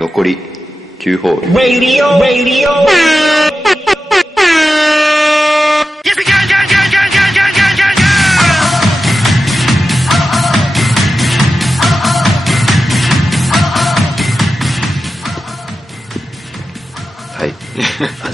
残り9ホール。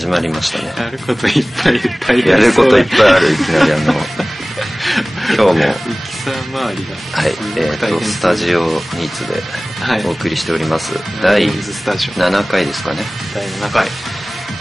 まりましたね。やることいっぱい大変やることいっぱいある、いきなりあの、今日も、はいえっ、と、く大変スタジオニーツではいお送りしております。第第スタジオ7回ですかね。第7回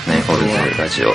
ナインホールズラジオ。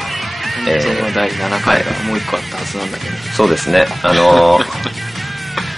えー第7回がもう1個あったはずなんだけどそうですね。あのー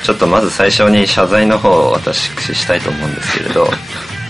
ちょっとまず最初に謝罪の方を私したいと思うんですけれど、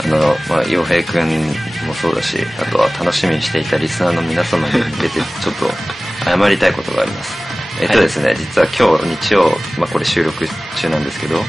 あの、まあ、洋平くんもそうだし、あとは楽しみにしていたリスナーの皆様に向けて、ちょっと謝りたいことがあります。えっとですね、実は今日日曜、まあ、これ収録中なんですけど、はい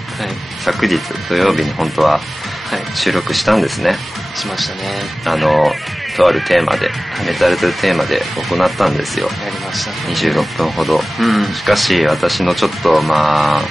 昨日土曜日に本当ははい収録したんですね。しましたねあの、とあるテーマで、メタルというテーマで行ったんですよ。やりましたね26分ほど。うんしかし私のちょっとまあ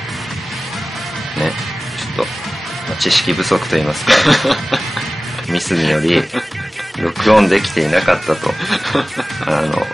ね知識不足といいますか。ミスにより録音できていなかったと。あの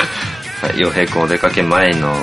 洋平君お出かけ前の、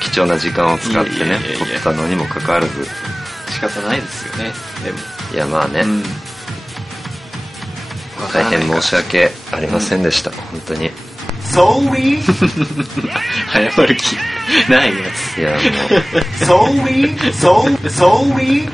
貴重な時間を使ってね撮ったのにもかかわらず。仕方ないですよね。でも。いやまあね、うん。大変申し訳ありませんでした、本当に Sorry, 謝る気ないやつ。いやも sorry, so, sorry. う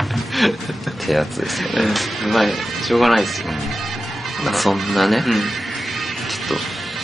ってやつですよね、うん。まあしょうがないですよ。まあ、そんなね、うん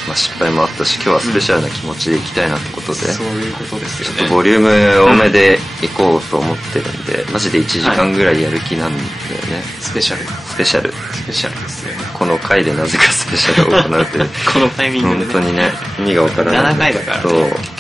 まあ、失敗もあったし今日はスペシャルな気持ちでいきたいなってことで、そういうことですよね。ちょっとボリューム多めでいこうと思ってるんで、マジで1時間ぐらいやる気なんだよね、スペシャル。スペシャル。スペシャルですよね。この回でなぜかスペシャルを行うって このタイミングでね。本当にね意味がわからないんけど。7回だか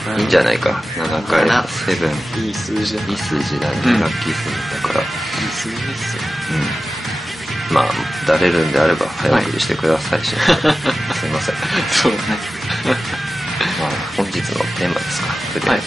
らね。いいんじゃないか。7回。7セブンいい数字だいい数字だね、うんラッキー数だから。いい数字ですよ。うんまあだれるんであれば早送りしてくださいし、すいません。そうだね。まあ本日のテーマですか。とりあえ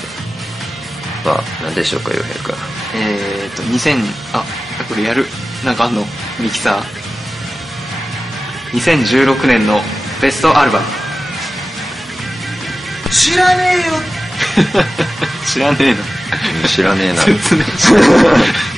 ず、は何でしょうか洋平君。えーと2000あこれやる。なんかあんの？ミキサー。2016年のベストアルバム。知らねえよ。知らねえの。うん知らねえな。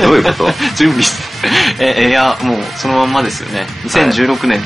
どういうこと？準備して ええいやもうそのまんまですよね。2016年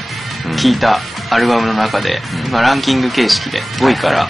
うん聴いたアルバムの中で、うん。今ランキング形式で5位から、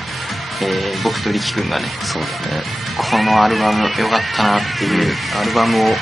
えー僕と力くんがねそうだね。このアルバム良かったなっていうアルバムを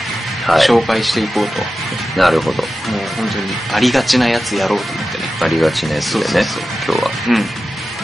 はい。紹介していこうと、なるほど。もう本当にありがちなやつやろうと思ってね。ありがちなやつでねそう。今日は。うん。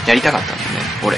やりたかったんだよね俺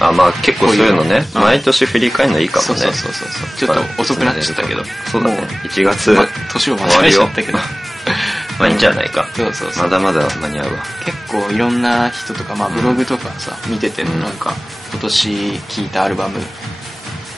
あまあ結構そういうのね。うん毎年振り返るのいいかもね。そうそうそうそう。ちょっと遅くなっちゃったけど、そうだね。も1月。ま年をまたいちゃったけど。まあいいんじゃないか。そうそうそう。まだまだ間に合うわ。結構いろんな人とか、まあ、うん。ブログとかさ、見ててなんか今年聴いたアルバム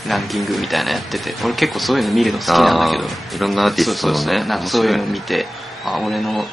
ランキングみたいなのやってて俺結構そういうの見るの好きなんだけど。いろんなアーティストのそうそうねそう。なんかそういうの面見てあ俺の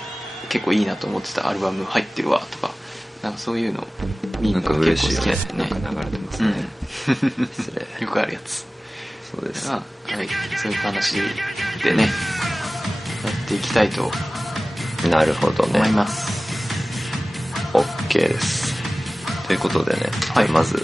結構いいなと思ってたアルバム入ってるわとかなんかそういうの見るのが結構好きなんだよね。ねなんか流れてますね。うん。失礼。よくあるやつそうです。まあはい。そういう話でねやっていきたいとなるほど思いねます、OK です。ということでねはい。まず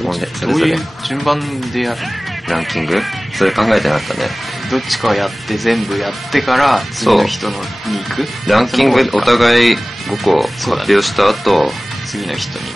どういう順番でやるランキング？それ考えてなかったね。どっちかやって全部やってから次の人のに行く？ランキングおい互い5個発表した後次の人に行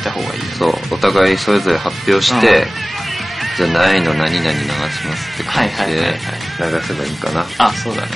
った方がいいよね。そう。お互いそれぞれ発表して、うん。じゃあないの何々流しますって感じで流せばいいかな。っあそうだね。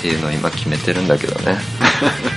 ていうのを今決めてるんだけどね。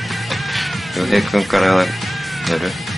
洋平くんからやる？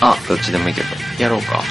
あ。どっちでもいいけど。やろうか。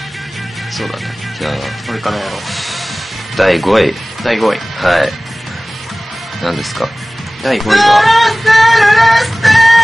そうだね。じゃあ。俺からやろう第5位。第5位。はい。何ですか？第5位は。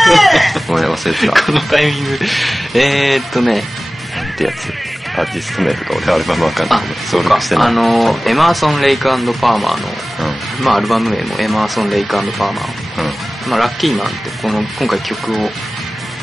ごめん忘れてた。このタイミングで。えーっとね。なんてやつ？アーティスト名とか俺アルバムわかんないあけどそうかしてない。あのエマーソン・レイクパーマーのうん。まあアルバム名もエマーソン・レイクパーマー。うん。まあラッキーマンってこの今回曲を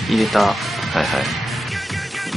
入れた。はいはい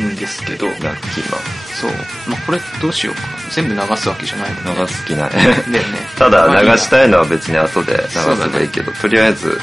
んですけどラッキーマそう。まあこれどうしようか全部流すわけじゃないもんねン流す気ない。だよね。ただ流したいのは別に後で流せばいいけど、とりあえず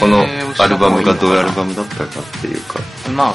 このアルバムがどういうアルバムだったかっていうか。まあ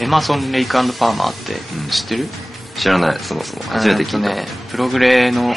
エマーソン・レイクパーマーってうん。知ってる、知らない。そもそも。初めて聞いた、ねプログレの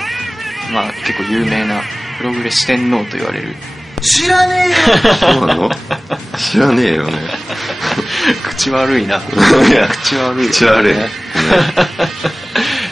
まあ結構有名なプログレ四天王と言われる知らねえよ。そうなの？知らねえよね。口悪いな。いや。口悪いよね。口悪い。ね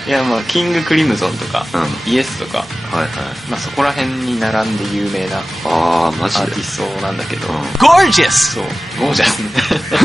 いやまあキングクリムゾンとか、うイエスとか、はいはい。まあ、そこら辺に並んで有名なああマジで。アーティストなんだけど、うん。ゴージャスそう。ゴージャスね。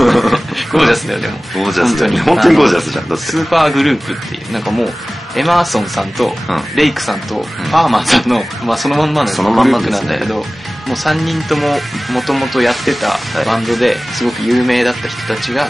ゴージャスだよでも。ゴージャスだよ。ね本当にゴージャスじゃんだって。スーパーグループっていうなんかもうエマーソンさんと、うん。レイクさんと、パーマーさんの、まあ、そのまんまのグループなんだけど、もう3人とももともとやってたい。バンドですごく有名だった人たちがん。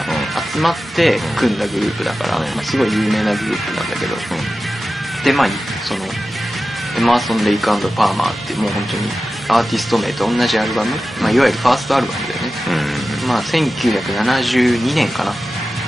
集まって組んだグループだから、うん。まあ、すごい有名なグループなんだけど、でまあそのエマーソン・レイクパーマーってもう本当にアーティスト名と同じアルバム、まあ、いわゆるファーストアルバムだよね、うん。まあ1972年かな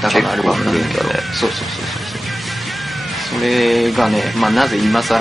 だからのアルバムなんだけど。そうそうそうそう。それがね、まあ、なぜ今更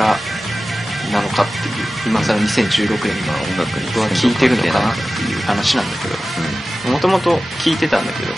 なのかっていう今更2016年にまあ音楽に人は聴いてるのかなっていう話なんだけど。もともと聴いてたんだけど、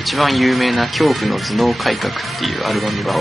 一番有名な「恐怖の頭脳改革」っていうアルバムが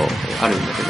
あるんだけど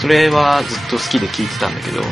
それはずっと好きで聴いてたんだけど、ま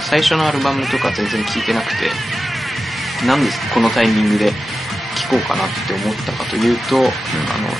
あ、最初のアルバムとか全然聴いてなくてなんでこのタイミングで聴こうかなって思ったかというと、あの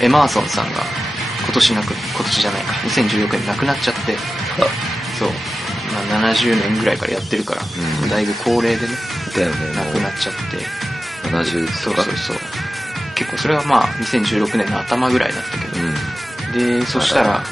エマーソンさんが今年なく今年じゃないか2016年亡くなっちゃって。そう、まあ、70年ぐらいからやってるから、うん。だいぶ高齢でねだよね亡くなっちゃって。70そうとか。そうそう結構それはまあ2016年の頭ぐらいだったけど、うん。でそしたら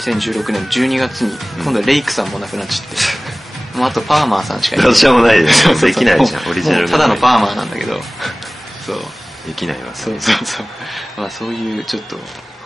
2016年12月に今度はレイクさんも亡くなっちゃって、もうあとパーマーさんしかいない。どうしようもないよそうそうそう。できないじゃんもうオリジナルもうただのパーーマーなんだけど。そう。できないわそうそうそう。まあそういうちょっと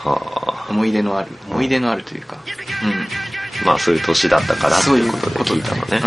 はあ。思い出のある思い出のあるというか。うんまあそういう年だったからってそういうことで聞いたのね。うん。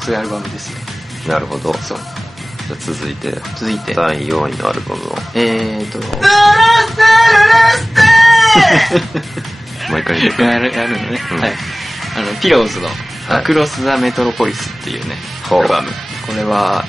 そういうアルバムですねなるほど。そう。じゃあ続いて。続いて。第4位のアルバムを。えーと。毎回 やるやるのね、うん。はい。あのピローズの「はい。アクロス・ザ・メトロポリス」っていうね、アルバム。これは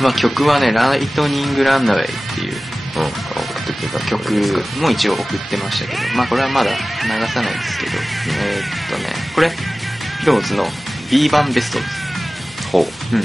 まあ、曲はね「ライトニング・ランナウェイ」っていうってた曲も一応送ってましたけどまあこれはまだ流さないですけど、えーっとねこれピローズの B 版ベストです。ほう。うん。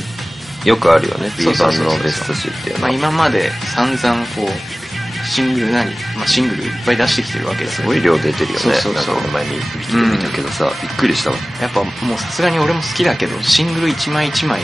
よくあるよね。B 版のベスト集っていうのまあ、は今まで散々こうシングル何、まあ、シングルいっぱい出してきてるわけですすごい量出てるよね。そうそうそう。なんか前にウィキで見たけどさびっくりしたわ。やっぱもうさすがに俺も好きだけどシングル一枚一枚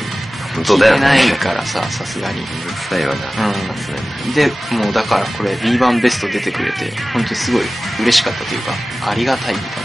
本当だよ聴いてないねからささすがに。うるさいわな。さすがにうん。でもうだからこれ B 版ベスト出てくれて本当にすごい嬉しかったというかありがたいみたい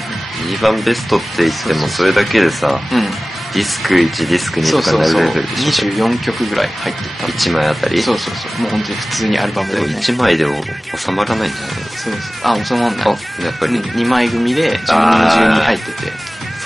B 版ベストって言ってもそれだけでさなねディスク1ディスクうん2とかなそうそうそう。るレベルでしょ。24曲ぐらい入ってた。1枚あたり。そうそうそう。もう本当に普通にアルバムでもでね1枚でも収まらないんじゃないそうそう。あ収まんない。あやっぱり。2枚組で12人中に入ってて。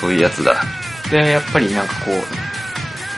そういうやつだ。でやっぱりなんかこう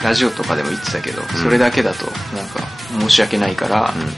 ラジオとかでも言ってたけど、ん。それだけだとなんか申し訳ないから、うん。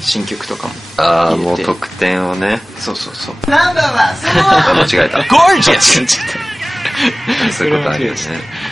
新曲とかもああ入れて。もう得点をね。そうそうそう。ナンバーはそあ間違えた。ゴージャス！そういうことあるよね。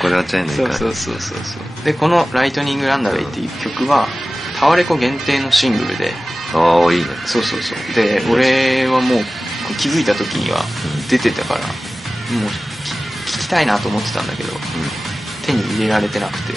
これはチャイナそうそうそうそうそう。でこの「ライトニング・ランナウェイ」っていう曲はタワレコ限定のシングルで。ああいいね。そうそうそう。で俺はもう気づいた時には出てたからもう聞きたいなと思ってたんだけど手に入れられてなくて。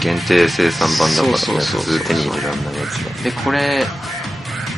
限定生産版だからね。普通手に入れられないやつだ。でこれ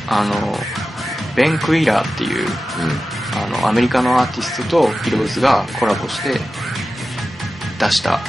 あのベン・クイラーっていううあのアメリカのアーティストとピローズがコラボして出した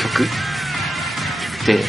曲。で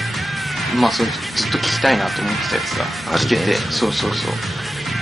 まあそれずっと聴きたいなと思ってたやつが聴けて、そうそうそう。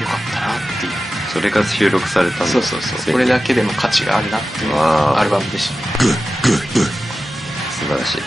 よかったなっていう。それが収録されたんだ。そうそうそう。これだけでも価値があるなっていうアルバムでした。ね素晴らしい。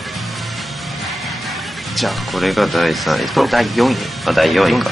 じゃあこれが第3位と。これ第4位。あ第4位か。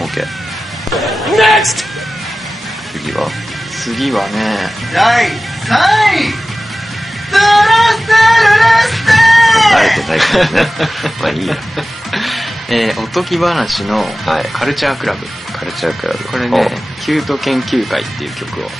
うん。OK 次は？次はね。第3位。ドラスタあえてないからね。まあいいや。えーおとぎ話のはい。カルチャークラブ、カルチャークラブ。これね「キュート研究会」っていう曲を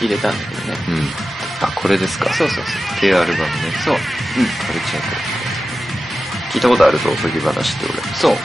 入れたんだけどね。おうんあこれですか。そうそうっていうアルバムね。そう。そううん。カルチャークラブ聞いたことあるぞおとぎ話って俺。そう。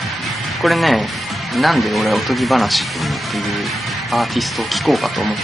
これねなんで俺はおとぎ話っていうアーティストを聴こうかと思っ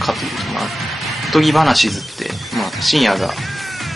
たかというと、まあ、おとぎ話図って、まあ、深夜が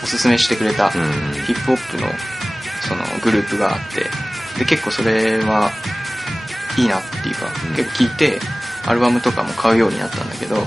おすすめしてくれたヒうん。ップホップのそのグループがあってで結構それはいいなっていうか、うん。結構聴いてアルバムとかも買うようになったんだけど、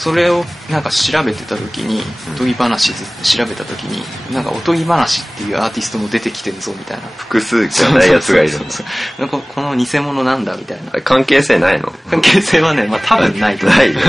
それをなんか調べてた時にうん。おとぎ話調べた時になんかおとぎ話っていうアーティストも出てきてるぞみたいな。複数じゃないやつがいるんだ。なんかこの偽物なんだみたいな。関係性ないの？関係性はね、まあ多分ないと思う。ないよね。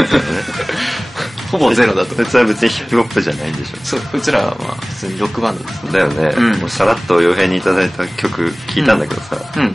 ほぼゼロだと。そいつは別にヒップホップじゃないんでしょ。そうこいつらはまあ普通にロックバンドですね。だよね、うん。もうさらっと傭兵にいただいた曲聞いたんだけどさ、うん。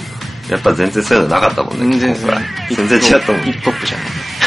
やっぱ全然そういうのなかったもんね全然全然違ったもんヒップホップじゃない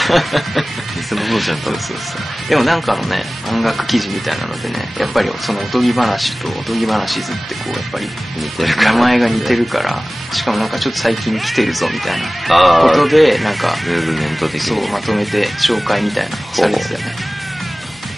偽物じゃん。そうそうそう。でもなんかのね音楽記事みたいなのでねやっぱりそのおとぎ話とおとぎ話図ってこうやっぱり似てる名前が似てるからしかもなんかちょっと最近来てるぞみたいなことでなんかムーブメント的そうにまとめて紹介みたいなされてたよね。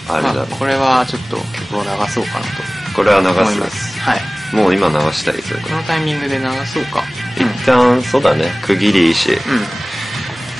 あれだ、まあ、これはちょっと曲を流そうかなこれは流す。ます。はい。もう今流したりするこのタイミングで流そうか。一旦そうだね。区切りいいしうん、うん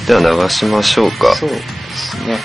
では流しましょうか。そうですね。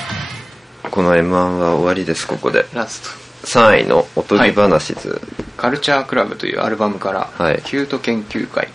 この m 1は終わりですここで。ラスト。3位のおとぎ話図「カルチャークラブ」というアルバムから「はい。キュート研究会」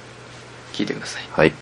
聴いてください。はい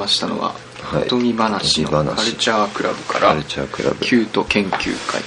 ましたのははい。おとぎ話のカルチャークラブからキュート研究会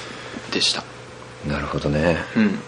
でした。なるほどね。うん。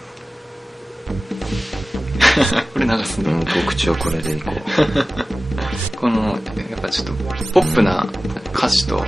これ流すね、うん告知はこれでいこう。このやっぱちょっとポップな歌詞と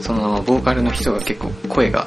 そのボーカルの人が結構声が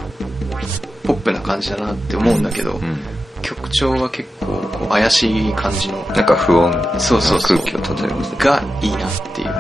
ポップな感じだなって思うんだけど、うん。曲調は結構怪しい感じのなんか不穏なそうそうそう。空気を漂わせてがいいなっていう。ね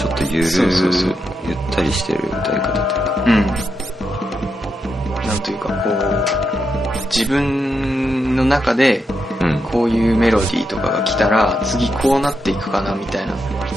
ちょっとゆるそうそうそう。ゆったりしてる歌い方というか。うんなんというかこう自分の中でうん。こういうメロディーとかが来たら次こうなっていくかなみたいな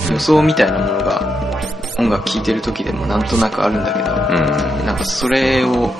予想みたいなものが音楽聴いてる時でもなんとなくあるんだけど、うん。なんかそれを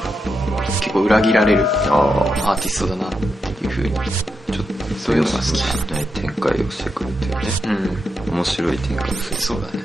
結構裏切られるあアーティストだなっていう風にあちょっとそういうのが好き。ない展開をしてくるね。うん。面白い展開そうだね。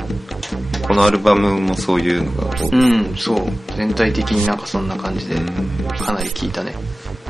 このアルバムもそういうのが多く。うんそう。全体的になんかそんな感じでうん。かなり聴いたね。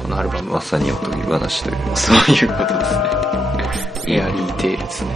このアルバムは。まさにおとぎ話という、そういうことですね。エアリーテールですね。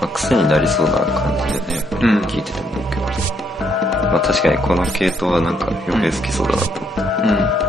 まあ、癖になりそうな感じでね、うん。聞いてても思うけど、まあ、確かにこの系統はなんか余計好きそうだなと。思って、うん。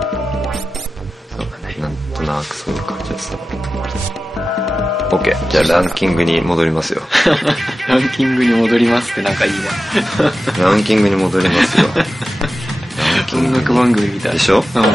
そうだねなんとなくそういう感じですね OK じゃあランキングに戻りますよ。ランキングに戻りますってなんかいいな。ランキングに戻りますよ。音楽番組みたい。でしょ？うん。っ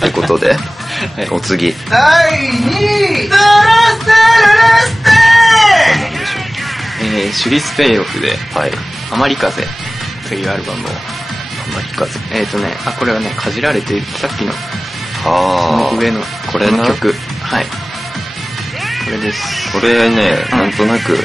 てことで、お次。第2位。ドラステラステえーシュリスペイロフではい「アマリ風」というアルバムを。あまり風えっ、ー、とねあこれはねかじられてさっきのあ。あ上のこれの曲。はい。これです。これね、うん。なんとなく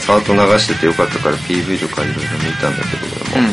サート流しててよかったから PV とかいろいろ見たんだけど俺も、うん。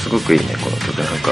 すごくいいねこの曲。なんか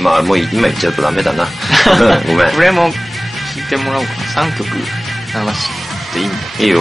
まあもう今言っちゃうとダメだな。うんごめん。これも聴いてもらおうかな。3曲流していいんだ。いいよ。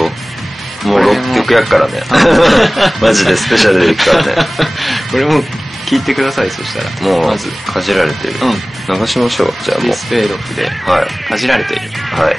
もうこれも。6曲やっからね。マジでスペシャルでいくからね。これも聴いてくださいそしたら。もうまず。かじられてる、うん。流しましょう。じゃあもう。スペイロフで。はい。かじられている。はい。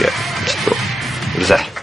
OK ちょっとうるさい。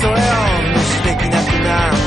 遠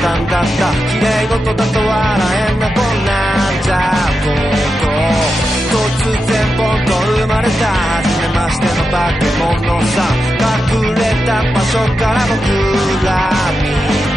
なったんだった。綺麗事だと笑えなくなんじゃう。こと突然ポンと生まれた初めましての化け物さ。隠れた場所から僕ら見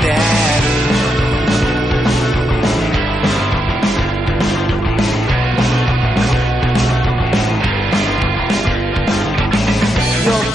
て。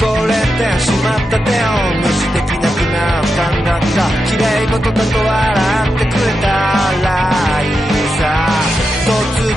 汚れてしまった手を無視できなくなった。んだった綺麗事だと笑ってくれたらいいさ突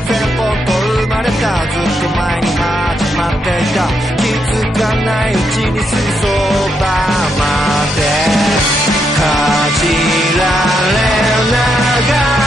然ポンと生まれた。ずっと前に始まっていた。気づかないうちにすぐそばまで。かじられながら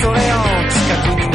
それを近くに見に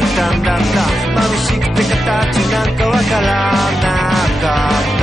行ったんだった眩しくて形なんかわからなかった。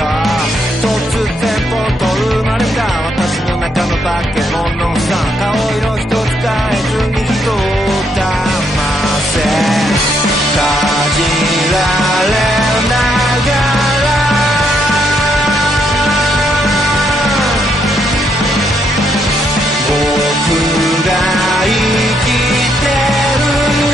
突然ポンと生まれた私の中の化け物さ。顔色一つ変えずに人を騙せかじられ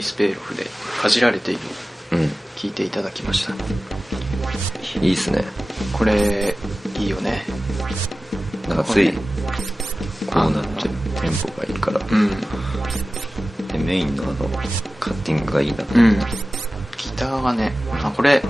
リスペーロフで「かじられているうん」聞いていただきました。いいっすね。これいいよね。なんかついここうなっちゃうテンポがいいから。うん。でメインのあのカッティングがいいな。うん。ギターがねあこれ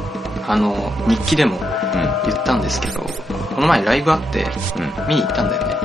あの日記でもう言ったんですけどこの前ライブあってんうん。見に行ったんだよね。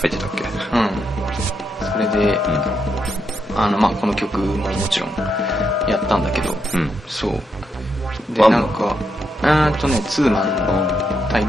書いてたっけ？うん。それでうあのまあこの曲ももちろんやったんだけどんうん。そう。でなんかうーんとねツーマンの対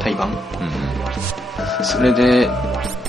対バン。うんそれで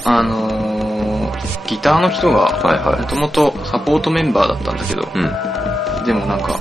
あのーギターの人がもともとサポートメンバーだったんだけど、うん。でもなんか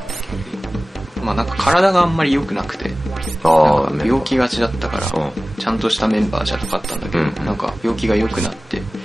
まあなんか体があんまり良くなくて病気がちだったからう。んちゃんとしたメンバーじゃなかったんだけど、うんなんか病気が良くなってああ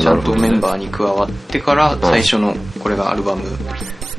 ちゃんとメンーバーに加わってから最初のこれがアルバム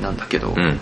なんだけど、うん。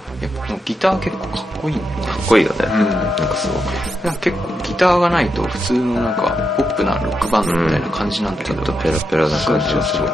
ギター結構かっこいいね。かっこいいよね、うん。なんかすごく。なんか結構ギターがないと普通のなんかポップなロックバンドみたいな感じなんだけど、ちょっとペラペラな感じがする。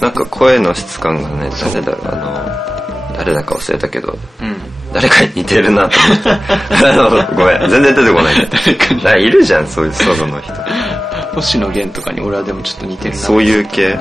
なんか声の質感がね誰だろうあの誰だか忘れたけどうん。誰かに似てるなと思って。あのごめん。全然出てこない。誰かいるじゃんそういうソロの人星野源とかに俺はでもちょっと似てるな。そういう系。うん。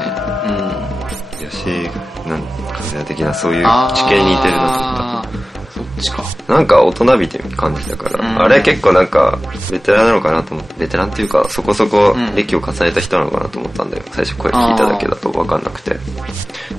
吉なん和也的なそういう地形に似てるなと思あーそっちか。ったなんか大人びてる感じだから、うん。あれ結構なんかベテランなのかなと思ってベテランっていうかそこそこうん。歴を重ねた人なのかなと思ったんだよ。最初声聞いただけだと分かんなくて。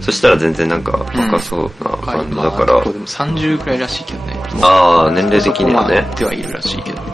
そしたら全然なんか若そうな感じだから、まあ結構でも30くらいらしいけどね。ああ年齢的にはね。そこまでやってはいるらしいけど。うん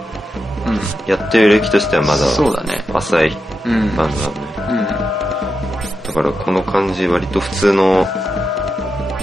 やってる歴としてはまだそうだね。浅いうん。バンドだね。うん。だからこの感じ割と普通の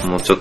もうちょっ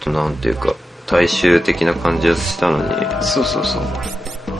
となんていうか大衆的な感じがしたのに。そうそうそう。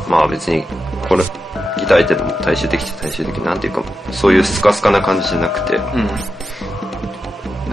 まあ別にこれギター相手でも大衆的っちゃ大衆的。なんていうかそういうスカスカな感じじゃなくて。ようん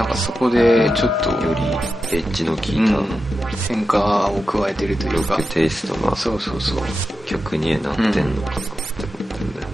なんかそこでちょっとりエッジの効いうん。た変化を加えてるというか。ロックテイストなそうそうそう。曲になってんのかなって思ってるんだよ。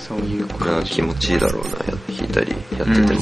そういうこれは気持ちいいだろうなや弾いたりやってても。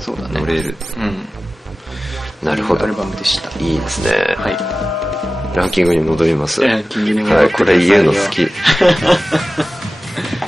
そうだね。乗れる。うん。なるほど。アルバムでした。いいですね。はい。ランキングに戻ります。ランキングに戻はい、ってくださいよこれ言うの好き。いい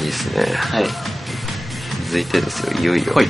ですね。はい。続いてですよ、いよいよ。はい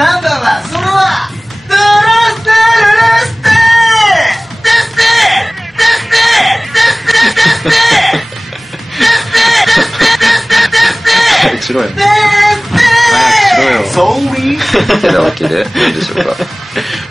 ナンバーはそのドロステルルステしろよ早くしろよてなわけで何でしょう。か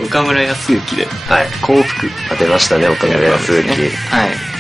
岡村康之ではい幸福当てましたね岡村康之、はい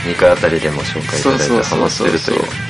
2回あたりでも紹介いただいてハマってるという。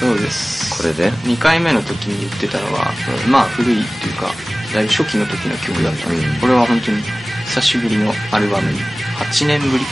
そうです。これで？2回目の時に言ってたのは、まあ古いっていうかだいぶ初期の時の曲だった。んで、うん。これは本当に久しぶりのアルバムに8年ぶり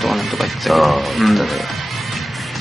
とかなんとか言ってたけどああ、うん。だね。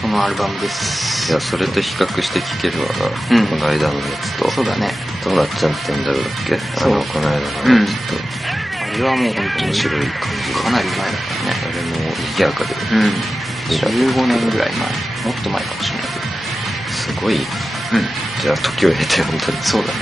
そのアルバムです。いや、それと比較して聴けるわな。うん。この間のやつと。そうだね。どうなっちゃってんだろうだっけあの、この間のうんやつと。あれはもう本当に面白い感じかなり前だからね。あれも賑やかで、うん。いいな15年ぐらい前。もっと前かもしれないすごい、うんじゃあ時を経て本当に。そうだね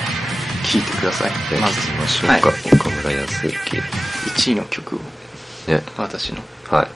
聴いてくださいじゃあまず聴きましょうはいか。岡村康之。1位の曲をね。私のはい。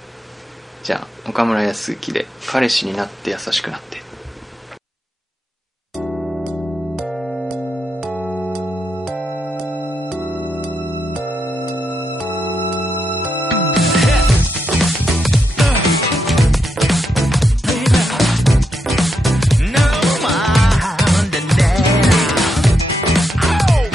じゃあ岡村康之で「彼氏になって優しくなって」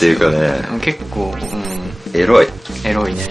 そうなんですよなんていうかね。結構うん。エロい。エロいね。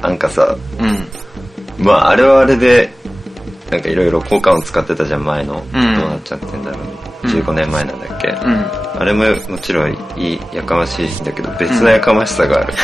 なんかさうん。まああれはあれでなんかいろいろ効果音使ってたじゃん前の、うん。どうなっちゃってんだろう。15年前なんだっけ、うん。あれももちろんいいやかましいんだけど別なやかましさがある、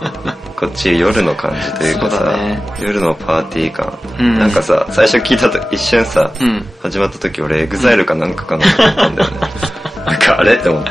こっち夜の感じというかさ、だね。夜のパーティー感、うん。なんかさ最初聞いたと一瞬さ、うん。始まった時俺 EXILE かなんかかなと思ったんだよね なんかあれって思って。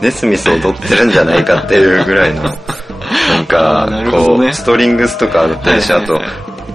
ネスミス踊ってるんじゃないかっていうぐらいのなんあかこうストリングスとかあってるし、あと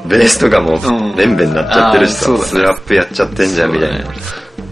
ベースとかもうん。ベンベンになっちゃってるしさ、スラップやっちゃってんじゃんみたいな、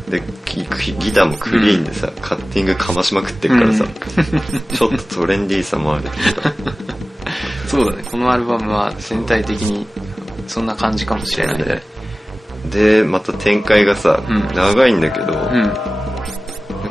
でギギターもクリーンでさ、カッティングかましまくってるからさ、ちょっとトレンディーさもある そうだね。このアルバムは全体的にそんな感じかもしれない。ねででまた展開がさ、うん。長いんだけど、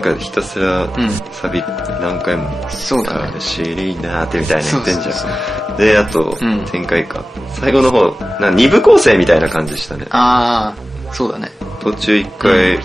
かひたすらん。サビ何回もそうだね「しりな」ってみたいな言ってんじゃん。であと、うん。展開か。最後の方なんか二部構成みたいな感じしたね。ああそうだね。途中一回、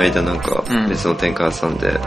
間なんかうん。別の展開挟んで行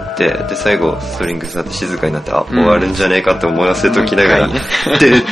って、で最後ストリングスになって静かになってあ、ん。終わるんじゃねえかって思わせときながら ででで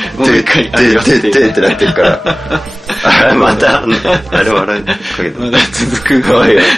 ででってなってるから。あれまたあれ笑いかけてまだ続く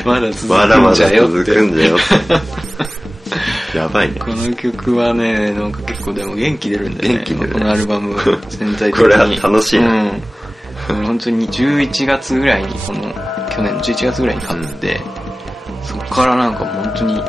まだ続まだまだ続くんだよ やばいね。この曲はねなんか結構でも元気出るんだよね。元気出るね。このアルバム全体的に。これは楽しいな。うん 本当に11月ぐらいにこの去年の11月ぐらいに買って、そっからなんか本当に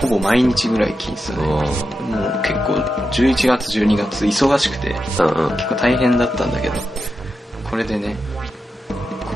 ほぼ毎日ぐらい聴いてたね。おもう結構11月12月忙しくてうんうん。結構大変だったんだけどこれでね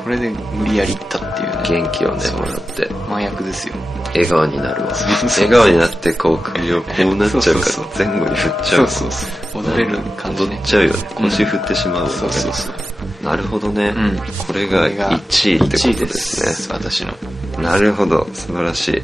これで無理やりいったっていうね。元気をねもらって。麻薬ですよ。笑顔になるわ。笑顔になってこう首をこうなっちゃうから前後に振っちゃそううそうそう。踊れる感じね。踊っちゃうよ。ねうん腰振ってしまうわねそうそうそう。なるほどね、うん。これが1位ってことですね。私の。なるほど。素晴らしい。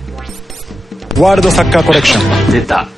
ワールドサッカーコレクション。出た。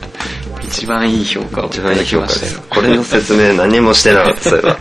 一番いい評価をい一た番いい評価です。これの説明何もしてなかったそういえば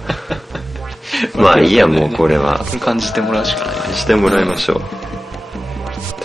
まあいいやもうこれは。これ感じてもらうしかないね。してもらいましょう、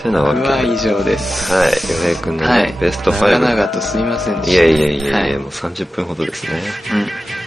てなわけで。は以上です。洋平君のね、はい。ベスト長5々とすいませんでした。いやいやいやいや、はい。もう30分ほどですね。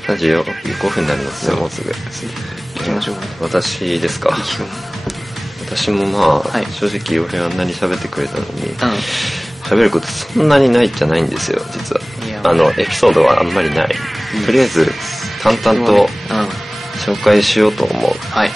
うん。35分になりますねもうすぐ。行きましょう。か私ですか？私もまあ、はい。正直洋平あんなに喋ってくれたのにう喋ることそんなにないじゃないんですよ実は。いや。あのエピソードはあんまりない、うんとりあえず淡ん々とうん紹介しようと思う。はい。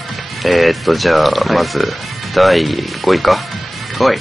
えー、っとじゃあ、はい。まず第5位か。来い。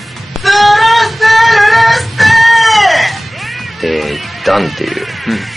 えー、ダンっていう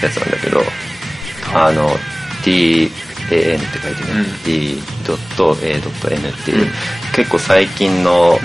やつなんだけど、あの DAN って書いてね、うん。D.A.N っていう、うん。結構最近の、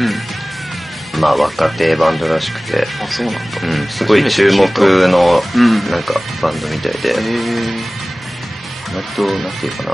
うん。まあ若手バンドらしくて、あそうなんだ。うん、すごい注目のうん。なんかバンドみたいで、割となんていうかな。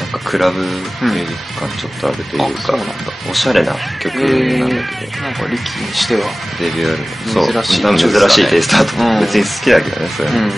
なんかクラブミュージック感ちょっとあるというか、うなんだ。おしゃれな曲なんだけど、なんか力にしては。デビューアルバム珍しいそう多分珍しいテイストだと。思う、うん。別に好きだけどねそういうん。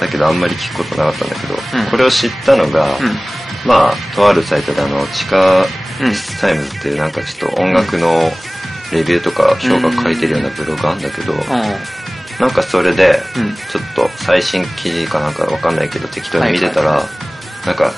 だけどあんまり聞くことなかったんだけど、うん。これを知ったのが、うん。まあとあるサイトであの地下うん。タイムズっていうなんかちょっと音楽のレビューとか評価書いてるようなブログあるんだけど、なんかそれでうん。ちょっと最新記事かなんかわかんないけど適当に見てたら、なんか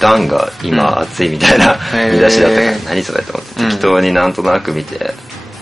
ダンが今熱いみたいな見出しだったから何それと思ってうん。適当になんとなく見て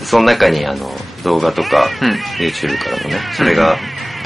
その中にあの動画とか、うん。YouTube からもねそれが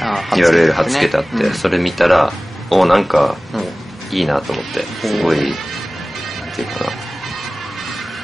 あ URL 貼っつけてあって、うん。それ見たらおなんかうんいいなと思ってすごいなんていうかな。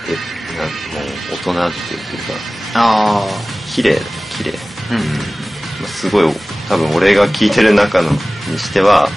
えなんもう大人っていうかあ綺麗綺麗。あうん。まあすごい多分俺が聞いてる中のにしては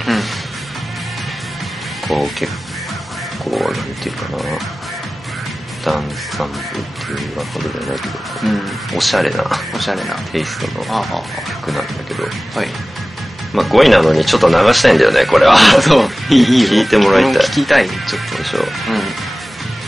こう結構なんていうかな。ダンサンブっていうほどじゃないけどうん。うんおしゃれなおしゃれな。テイストのああ曲なんだけど。あはい。まあ5位なのにちょっと流したいんだよねこれは。そう。いいいいよ。聞いてもらいたい。俺聞きたいちょっと。でしょう。ん。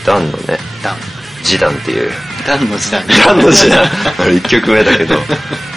ダンのねダンジダンっていう。ダンの時代ダンのジダン1曲目だけど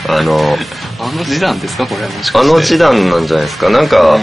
あのあの時代ですかこれはもしかあのジダンなんじゃないですか。なんか、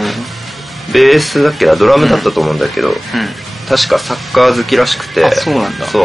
ベースだっけ？なドラムだったと思うんだけど、うん。確かサッカー好きらしくて。あそうなんだ。そ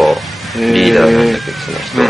う。リーダーなんだけどその人、うん。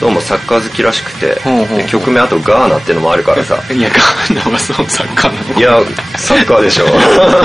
どうもサッカー好きらしくて。曲名あとガーナってのもあるからさ。いやガーナはそうサッカーのいやサッカーでしょ。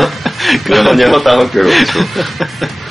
ガーナにはタンクでしょ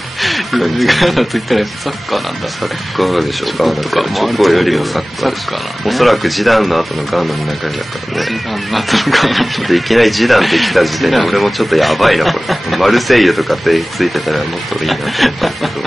ガーナと言ったらサッカーなんだ。サッカーでしょ。ガーナとかチョコよりもサッカーでしサッカーなんだ。ょねおそらくジダンの後のガーナの流れだからね。時間なったのかな。ちょっといきなりジダンって来た時点でジダン俺もちょっとやばいなこれ。マルセイユとかってついてたらもっといいなと思ったんだけど。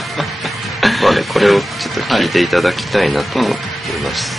まあねこれをちょっと聞いていただきたいなと思います、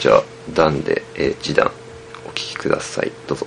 じゃあダンで、えー、ジダンお聞きください。どうぞ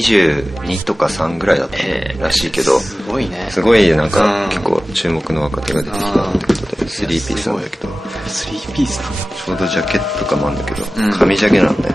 22とか3ぐらいだったえーらしいけど、すごいね。すごいなんかうん。結構注目の若手が出てきたってことで3ピースなんだけど。スリーピースなの？ちょうどジャケットとかもあるんだけどうん。紙ジャケなんだよ。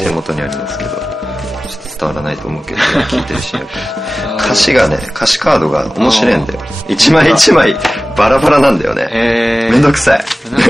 手元にありますけどちょっと伝わらないと思うけど、聞いてるし、歌詞がね、歌詞カードが面白いんだよ。一枚一枚バラバラなんだよね。えー、めんどくさい。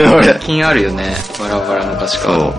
最近あるよね、バラバラの歌詞カード。そう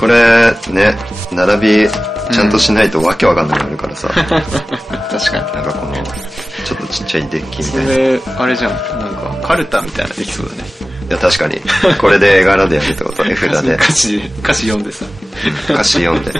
これね、並びちゃんとしないとわけわかんなくなるからさ、うん。確かなんかこの、ちょっとちっちゃいデッキみに。たいな。いそれ、あれじゃん。なんか、カルタみたいなのできそうだね。や、確かに。これで絵柄でやるってこと？絵札で 歌詞、歌詞読んでさ。歌詞読んで、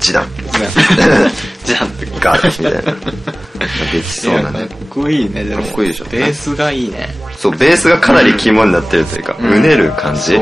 示談、じゃんって。ガーみたいな。できそうなねか。っこいいね、でも。かっこいいでしょベースがいいね。そう、ベースがかなり肝になってるというか、うんうねる感じ。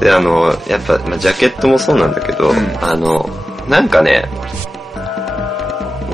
で、あの、やっぱ、まあ、ジャケットもそうなんだけど、うんあの、なんかね、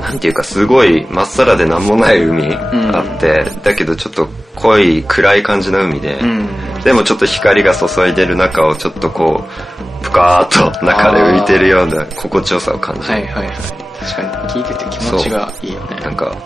なんていうかすごいまっさらでなんもない海あって、だけどちょっと濃い暗い感じの海で、うん。でもちょっと光が注いでる中をちょっとこう、ぷかーっと中で浮いてるような心地よさを感じる。はいはいはい。確かに、聞いてて気持ちがいいよね。なんか、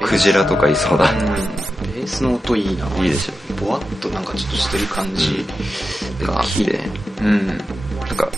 クジラとかいそうな。うん。ベースの音いいな。いいでしょ。ぼわっとなんかちょっとしてる感じが綺麗。うん。なんか、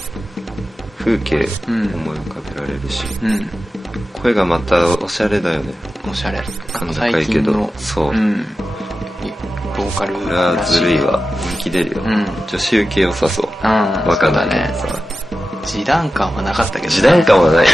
風景うん思い浮かべられるし、うん。声がまたおしゃれだよね。おしゃれ。甲高いけどそううん。ボーカルこれはずるいわ。人気出るよ。うん女子受け良さそう。うん。わかんないけそうだね。時短感はなかったけどね。時短感はないね。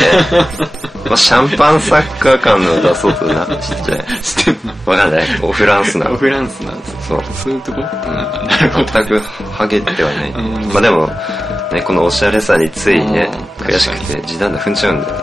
まあ、シャンパンサッカー感の出そうとなってちっちゃい。してんのわかんない。おフランスなの。フランスなんですよ。そう。そういうとこ？うんなるほど。全くハゲてはない。うんまあでも、ね、このおしゃれさについね、うん悔しくて、時短だ踏んじゃうんだよね。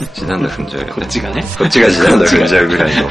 時短だ踏んじゃうよね。こっちがね。こっちが時短だ踏んじゃうぐらいの、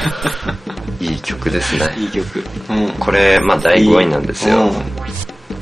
いい曲ですね。いい曲。うん。これ、まあ第5位なんですようん。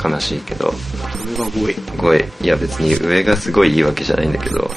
悲しいけど。これが5位。5位。いや別に上がすごいいいわけじゃないんだけど、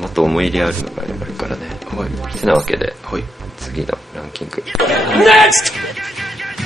もっと思い入れあるのがあるからね。はい。てなわけで、はい。次のランキング。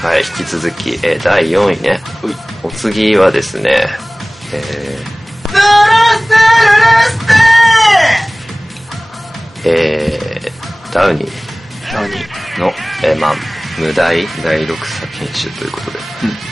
はい、引き続き、えー第4位ね。はい。お次はですね、えドロステルルステー、えー、ダウニー何の、えーまあ、無題第6作品集ということで、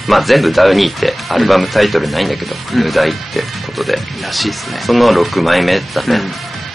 まあ全部ダウニーってアルバムタイトルないんだけど、うん無題ってことで、らしいっすね。その6枚目だね。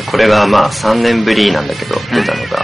これがまあ3年ぶりなんだけど、出たのが、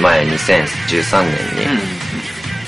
前2013年に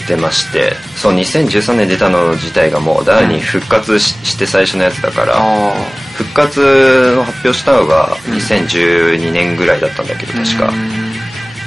出まして、そう2013年出たの自体がもうダウニー復活しして最初のやつだから、あ復活の発表したのがうん2012年ぐらいだったんだけど、あ。確かう。ん。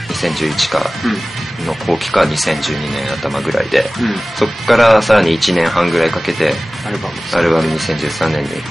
2011かうん。の後期か2012年頭ぐらいで、うん。そっからさらに1年半ぐらいかけて、アルバム。アルバム2013年にうん。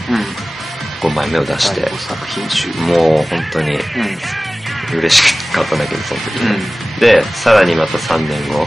5枚目を出して第、五作品集。もう本当にうん。嬉しかったんだけど、その時ね。うで、さらにまた3年後、う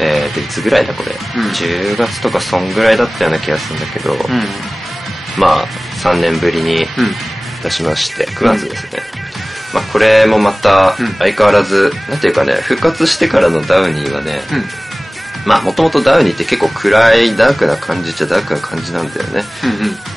えーと、いつぐらいだこれ、うん10月とかそんぐらいだったような気がするんだけど、ん。うん。まあ、3年ぶりにうん。出しまして、9月ですね。まあ、これもまたうん、相変わらず、なんていうかね、復活してからのダウニーはね、うん。まあ、もともとダウニーって結構暗い、ダークな感じっちゃダークな感じなんだよね。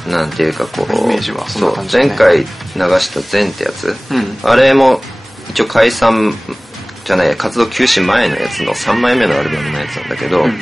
うん。なんていうかこう、イメージはそう前回流した「全」ってやつ、うんあれも一応解散じゃない活動休止前のやつの3枚目のアルバムのやつなんだけど、うん。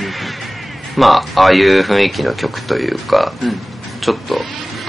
まあああいう雰囲気の曲というか、うん。ちょっと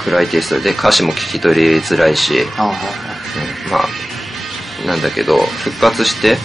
暗いテイストで歌詞も聞き取りづらいし、あまあなんだけど復活して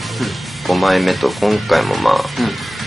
5枚目と今回もまあ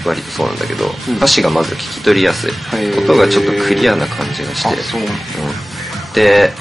割とそうなんだけど、うん。歌詞がまず聞き取りやすい、音がちょっとクリアな感じがして。あ、そうなんだ。うん。で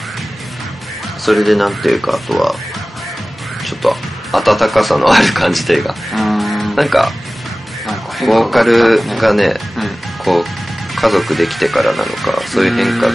それでなんていうかあとはちょっと温かさのある感じというかうん。なんかボーカルがねうん。こう家族できてからなのかそういう変化が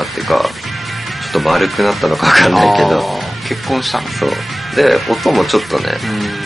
あってかちょっと丸くなったのかわかんないけど結婚したの？そう。で音もちょっとね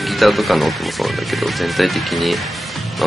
うん。ギターとかの音もそうなんだけど全体的に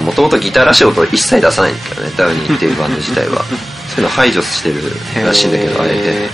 もともとギターらしい音を一切出さないんだよねダウニーっていうバンド自体は。そういうの排除してるらしいんだけどあえて。へ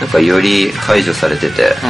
なんかより排除されててー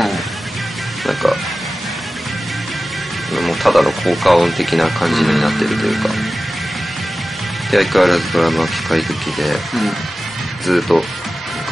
なんかもうただの効果音的な感じになってるというか。で相変わらずドラムは機械的でずーっとなんか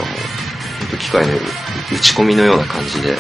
もう機械の打ち込みのような感じで。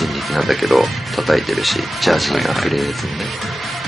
人力なんだけど叩いてるしジャジーなフレーズもね。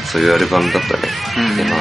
そういうアルバムだったね、うん。でまあ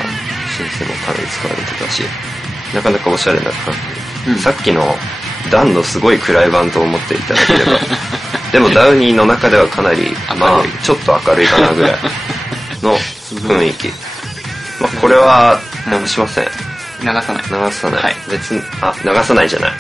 シンセもかなり使われてたしなかなかおしゃれな感じ、うん。さっきのダンのすごい暗い版と思っていただければ。でもダウニーの中ではかなりまあちょっと明るいかなぐらいの 雰囲気、まあ、これは流しません、流さない。流さない、はい。別にあ流さないじゃない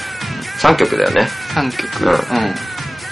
3曲だよね。3曲。ううん。ん、っ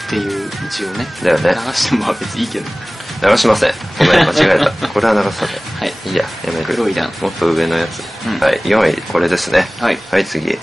ていう一応ね。だよね。流してもまあ別にいいけど。流しません。ごめん間違えた。これは流さない。はい。いいややめる。黒い段。もっと上のやつ、うん。はい。4位これですね。はい。はい次。NEXT!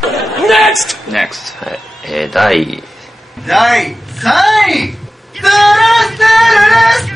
はい。えー、第。第3位。ドロステルルス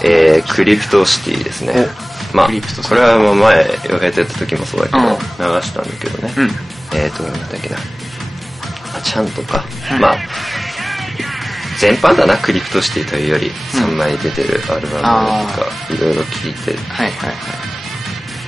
テえー、クリプトシティですね。まあこれはもう前洋平とやった時もそうだけど、うん。流したんだけどね、うんえーとなんだっけな。あちゃんとか、うんまあ全般だなクリプトシティというより3枚出てるアルバムとかいろいろ聴いて、はいはいはい。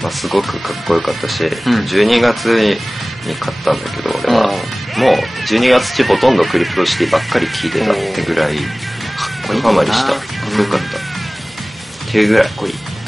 まあ、すごくかっこよかったし、ん。12月に買ったんだけど俺は。もう12月中ほとんどクリプトシティばっかり聴いてたってぐらいかっこよハマりした。かっこよかった、っていうぐらい。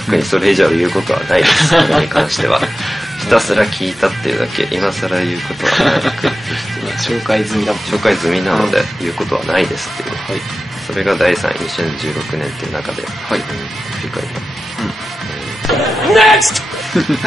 特にそれ以上言うことはないです。これに関してはひたすら聞いたっていうだけ今更言うことはないクリプトシティ紹介済みだもん紹介済みなので言うことはないですっていう、はい。それが第3位2016年っていう中ではい。振り返った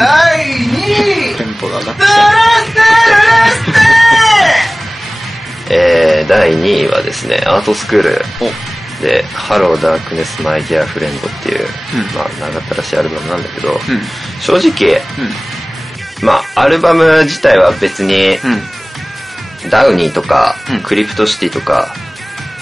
第2位テンポが上がってドロステルルスえー、第2位はですね ART-SCHOOL お。で「ハローダークネスマイディアフレンド」っていう、うん。まあ長ったらしいアルバムなんだけど、うん。正直うんまあアルバム自体は別にうん。 downy とか、うん。 Crypt City とか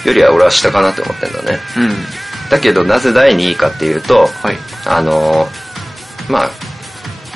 よりは俺は下かなって思ってんだね。うん。だけどなぜ第2位かっていうと、はい。あのーまあ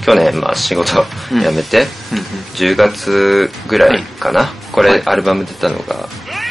去年まあ仕事うん。辞めて、うんうん。10月ぐらいかな、これ、はい。アルバム出たのが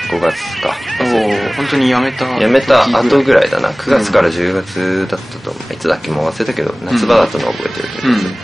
5月か。おー本当にやめた辞めた後ぐらいだな。9月から10月だったと思う。いつだっけ？もう忘れたけど夏場だったのは覚えてるけど、うん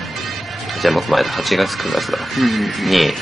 じゃあもっと前だ8月9月だ、に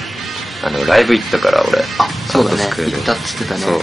あのライブ行ったから俺。あそうだね。行ったっつってたね。そう、うん。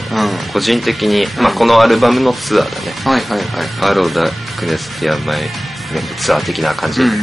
個人的に、まあ、うんこのアルバムのツアーだね。はいはいはい「 Hello Darkness Dear Myツアー的な感じ、うんうん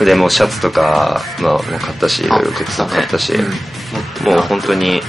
うん。でもうシャツとか、まあ、買ったしいろいろグッズも買ったし、うん。もう本当に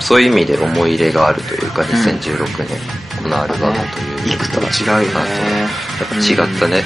そういう意味で思い入れがあるというか、2016年このアルバムという。いくとは違うよね。やっぱ違ったね、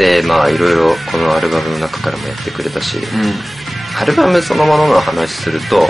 でまあいろいろこのアルバムの中からもやってくれたし、うん。アルバムそのものの話すると、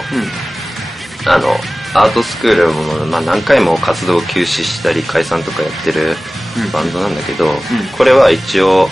あのアートスクールも、まあ、何回も活動を休止したり解散とかやってるうん。バンドなんだけど、これは一応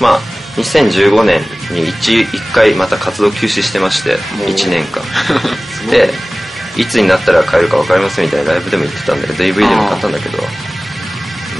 まあ2015年に 1, 1回また活動休止してましてもう。1年間。でいつになったら帰るか分かりませんみたいなライブでも言ってたんだけど DVD でも買ったんだけど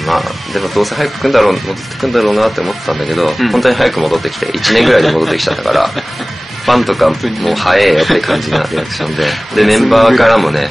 まあでもどうせ早く来んだろう戻ってくんだろうなって思ってたんだけど、ん。本当に早く戻ってきて1年ぐらいで戻ってきちゃったから ファンとかもう早えよって感じなリアクションで。でメンバーからもね、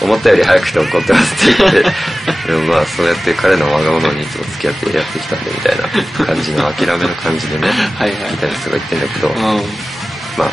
思ったより早くて怒ってますって言って でもまあそうやって彼の我が物にいつも付き合ってやってきたんでみたいな感じの諦めの感じでねはいはい。ギタリストが言ってんだけど、うん。まあ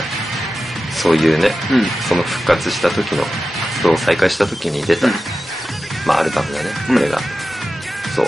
そういうね、うん。その復活した時の活動を再開した時に出た、まあアルバムだねこれが、そう。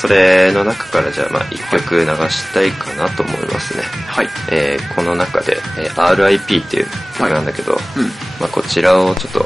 それの中からじゃあまあ一曲流したいかなと思いますね、はい。えーこの中で、えー RIP っていう曲なんだけど、うん。まあ、こちらをちょっと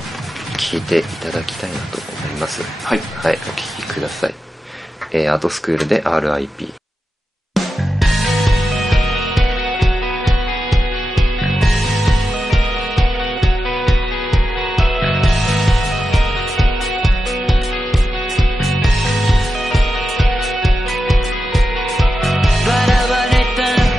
聴いていただきたいなと思います。はい。はいお聴きください、えーアートスクールで RIP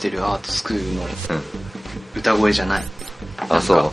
してるアートスクールのうん。歌声じゃない。あそう。うん。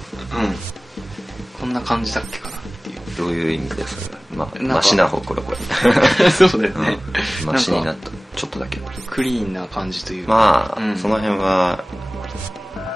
こんな感じだっけかなっていう。どういう意味でそれは？まあマシな方これこれ。そうだよね、うん。マシになった。ちょっとだけ。クリーンな感じというか。まあ、うん。その辺は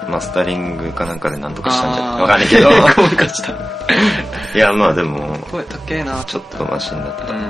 マスタリングかなんかでなんとかしたんじゃない？わかんないけど。いやまあでも声高えなちょっと。マシになった、うん。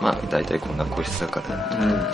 まあ大体こんな個室だから、ね、うん。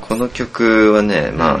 この曲はねまあ、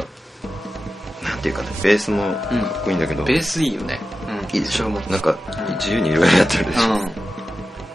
なんていうかねベースもかっこいいんだけど、ベースいいよね。うん。いいでしょ。もなんかうん。自由にいろいろやってるでしょ、うん。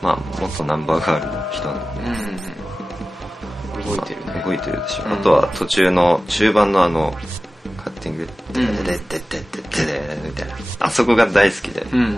まあ元ナンバーガールの人なんで。うん動いてるね。まあ動いてるでしょ、うん。あとは途中の中盤のあのカッティング。うん「ででででででみたいなあそこが大好きで、うんうん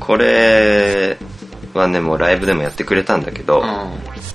これはねもうライブでもやってくれたんだけど、うん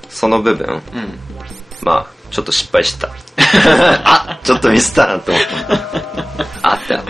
その部分うんまあちょっと失敗した。あちょっとミスったなと思った。あってあっ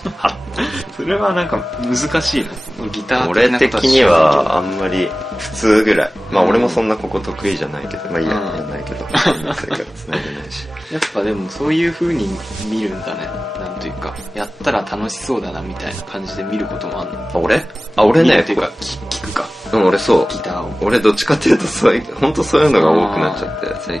た それはなんか難しいのギター俺的にはあんまり普通ぐらい。まあ俺もそんなここ得意じゃないけどまあいいや、うん。やんないけど。それから繋いでないし。やっぱでもそういう風に見るんだね。なんというか。やったら楽しそうだなみたいな感じで見ることもあるの。あ俺？あ俺ね。見るっていうか聞聞くか。うん俺そう。ギターを。俺どっちかっていうとそういう本当そういうのが多くなっちゃって最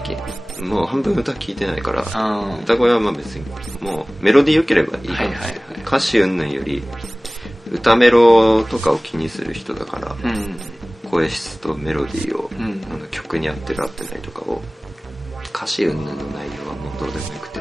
近。もう半分歌聞いてないから。あ歌声はまあ別にもうメロディー良ければいいかいはいはい。歌詞云々より歌メロとかを気にする人だから、うん。声質とメロディーを、ん。あの曲に合ってる合ってないとかを歌詞云々の内容はもうどうでもよくて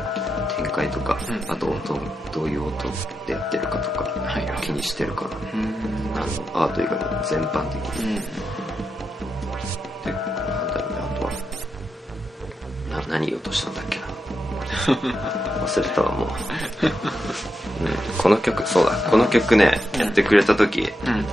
展開とか、うん。あと音どういう音でやってるかとか、はい。はい気にしてるから、うん。あのアート以外も全般的に、うん。でなんだろうねあとはな何言おうとしたんだっけな忘れたわもう、うん、この曲そうだこの曲ねやってくれた時うん。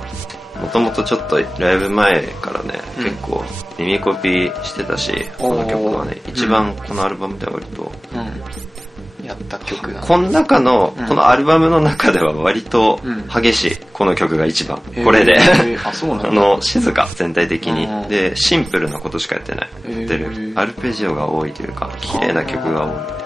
もともとちょっとライブ前からね、うん。結構耳コピしてたしこの曲はね一番このアルバムでは割と、うん。やった曲だ。この中の、うん。このアルバムの中では割とうん。激しいこの曲が一番、これで。あ の静か全体的に、うん。でシンプルなことしかやってない。へーやってる。アルペジオが多いというか綺麗な曲が多い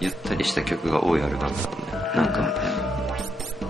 ゆったりした曲が多いアルバムなのね。なんか、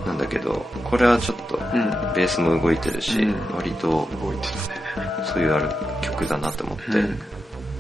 なんだけどこれはちょっとうん。ベースも動いてるし、うん。割と動いてたねそういうある曲だなって思ってうん。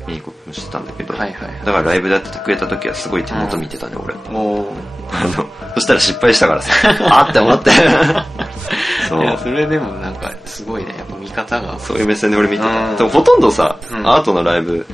見に行こうしてたんだけど、はいはいはい。だからライブでやっててくれた時はすごい手元見てたね、俺おー。あのそしたら失敗したからさ。あって思って。そう。それでもなんかすごいね。やっぱ見方が。そういう目線で俺見てうん。たでもほとんどさ、うん。アートのライブ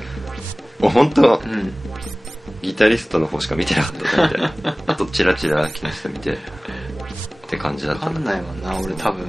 もう本当うんギタリストの方しか見てなかったみたいな。あとチラチラ木下見てって感じだったわかんないもんな俺多分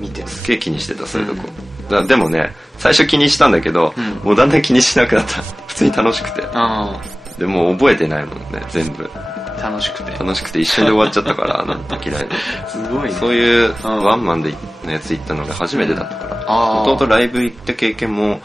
見て。るすげえ気にしてたそういうとこ、だでもね最初気にしたんだけど、うん。もうだんだん気にしなくなった。普通に楽しくて。あでもう覚えてないもんね全部。あ楽しくて。楽しくて一瞬で終わっちゃったから なんと嫌いのすごいね。そういううん。ワンマンでのやつ行ったのが初めてだったから。あーもともとライブ行った経験も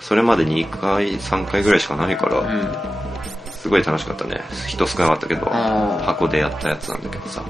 それまで2回3回ぐらいしかないから、うんすごい楽しかったね。人少なかったけど箱でやったやつなんだけどさ。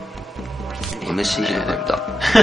MC ひどかっ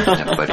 たやっぱり。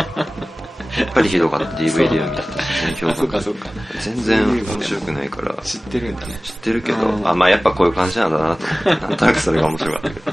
やっぱりひどかった。DVD を見てた。全評そっかそっか。全然面白くないから。知ってるんだね。知ってるけど、うんあまあやっぱこういう感じなんだなと。思ってなんとなくそれが面白かったけど。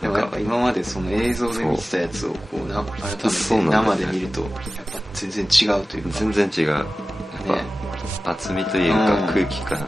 でもやっぱ今までその映像で見てたやつをこうな改めて生で見るとやっぱ全然違うというか。全然違う。やっぱ、ね。厚みというかうん。空気感、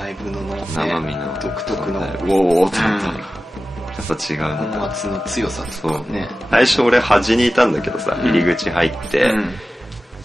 ライブのね生身の独特の。ウォーってうん。やっぱ違うな。音圧の強さとかね。最初俺端にいたんだけどさ、うん。入り口入って、うん。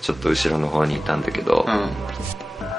ちょっと後ろの方にいたんだけど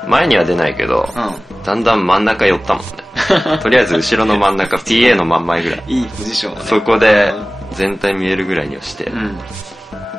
う、ん。前には出ないけど、うだんだん真ん中寄ったもんね。とりあえず後ろの真ん中 PA の真ん前ぐらい。んいいポジションをね。そこで全体見えるぐらいにはして、うん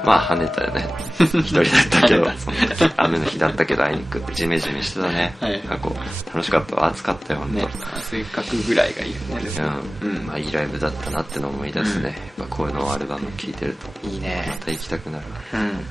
まあ跳ねたよね。一人だったけどその時雨の日だったけどあいにくジメジメしてたね、はい。過去楽しかったわ暑かったよほんと、ねせっかくぐらいがいいよねでも。うん、まあいいライブだったなってのを思い出すね、やっぱこういうのをアルバム聴いてると。いいね。また行きたくなる。わうん。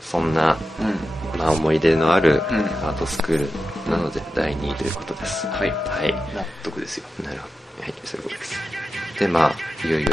そんな、うん。まあ、思い出のあるうん。アートスクールなので第2位ということです、はい。はい。納得ですよ。なるほど。はいそういうことです。でまあいよいよ。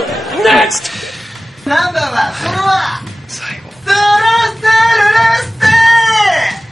ナンバーはそれは最後。ステルレステ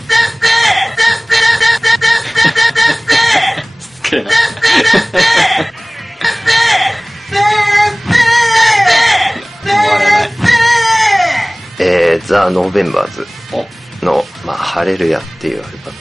デステデステデステデステデステすげえな。デステデステデステえー、 THE NOVEMBERS お。の、まあ、 Hallelujah っていうアルバム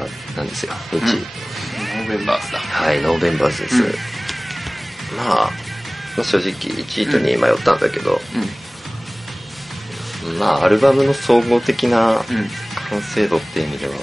がなんですよ。1位、 NOVEMBERS だ。はい NOVEMBERS です、うん。まあまあ正直1位と2位迷ったんだけど、うんまあアルバムの総合的なうん。完成度っていう意味では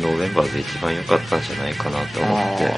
ノーベンバーズ一番良かったんじゃないかなと思ってあ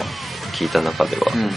聞いた中では、うん。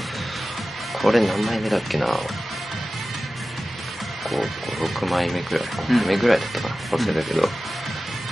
これ何枚目だっけな？56枚目ぐらい。5枚目ぐらいだったかな？忘れたけど、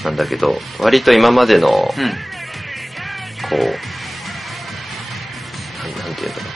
なんだけど割と今までのうん。こうなんなんていうんだろう。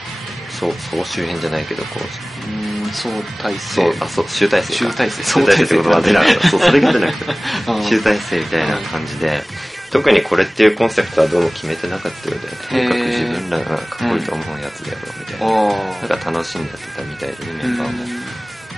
そう総集編じゃないけどこううん相対性そうあそう集大成か集大成。集大成って言葉が出なかった。そうそれが出なくて。うん集大成みたいな感じで。特にこれっていうコンセプトはどうも決めてなかったようで。とにかく自分らがかっこいいと思うやつでやろうみたいな、おなんか楽しんでやってたみたいでねメンバーも。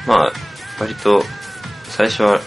まあ割と最初は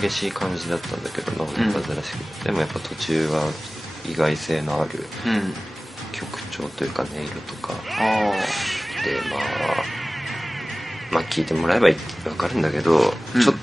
激しい感じだったんだけどノーベンバーズらしくて、でもやっぱ途中は意外性のあるうん。曲調というか音色とか。あでまあまあ聞いてもらえば分かるんだけど、うん。ちょっ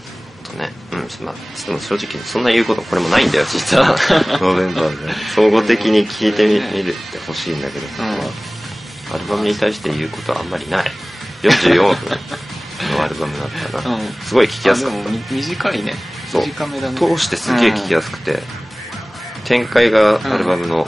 とねうんまあでも正直そんな言うことこれもないんだよ実は。ノーベンバーズ総合的に聞いてみ見るってほしいんだけど、アルバムに対して言うことはあんまりない。44分のアルバムだったら、うん。すごい聞きやすかっあでもみ短いね。そう。短めだね。た通してすげえ聞きやすくて、展開がアルバムの、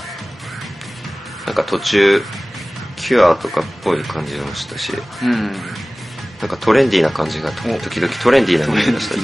なんか途中キュアとかっぽい感じもしたし。うんなんかトレンディーな感じがお。時々トレンディーながしたり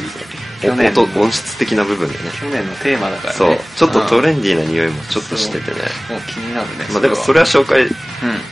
音音質的な部分でね。去年のテーマだからね。そう。ちょっとトレンンディーな匂いもちょっとしててね。もう。気になるねまあでもそれは。紹介うん。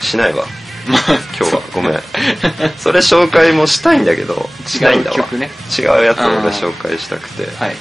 しないわ。まあ今日は。ごめん。それ紹介もしたいんだけどしないんだわ。違う曲ね。違うやつを俺紹介したくて。はい。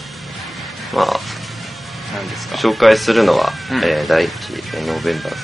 まあ何ですか？紹介するのは、うん。えー第一えー NOVEMBERS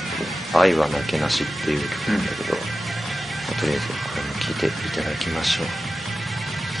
の「愛はなけなし」っていう曲なんだけど、まあとりあえずこれも聴いていただきましょう。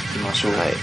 行きましょう。はい、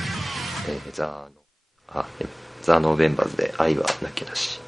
えーザのあえ THE NOVEMBERS で「愛はなけなし」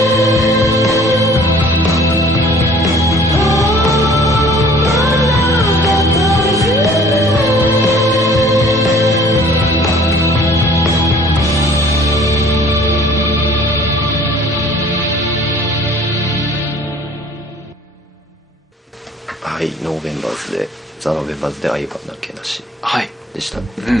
はい。でした。うん。い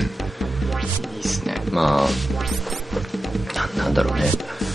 いっすね。まあななんだろうね。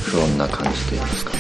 不穏な感じといいますか。ね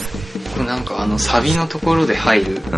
なんかあのサビのところで入るう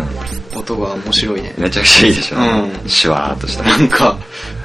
ん。音が面白いね。めちゃくちゃいいでしょ、うん。シュワーっとした。なんか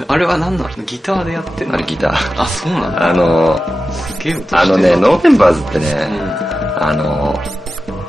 あれは何なのギターでやってんの？あれギター。あそうなんだ。あのすげえ音してる。あのねノーベンバーズってね、うん。あの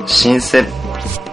シンセ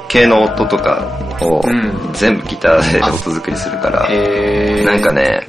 系の音とかをうん。全部ギターで音作りするから、へー。なんかね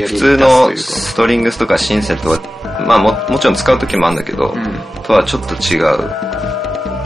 普通のストリングスとかシンセとはまあももちろん使う時もあるんだけど、うかとはちょっと違う。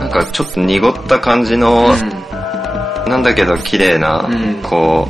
なんかちょっと濁った感じの、うん。なんだけど綺麗な、うん。こ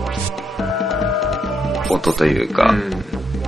う音というか、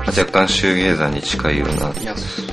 若干シューゲーザーに近いような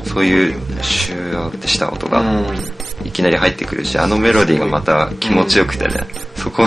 そういうシューってした音が、うん。いきなり入ってくるしあのメロディーがまた気持ちよくてね、そこ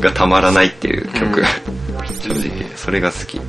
がたまらないっていう曲、うん。正直それが好き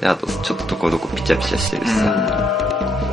であとちょっととこどこピチャピチャしてるしさ、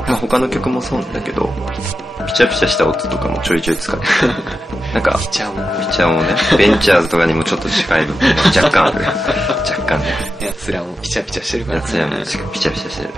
まあ、他の曲もそうなんだけどピチャピチャした音とかもちょいちょい使って。なんかピチャーもピチャもね。ベンチャーズとかにもちょっと近い部分が若干ある。若干ね。やつらもピチャピチャしてるからやつらもピチャピチャしてる。ね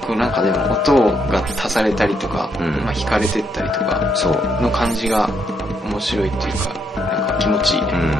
こうなんかでも音が足されたりとか、うん。まあ、弾かれてったりとかそう。の感じが面白いっていうかなんか気持ちいいね、うん